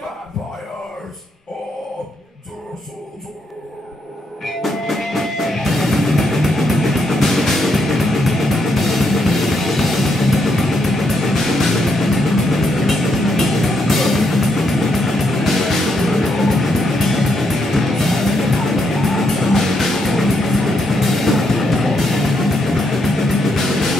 Vampires of the Sultan.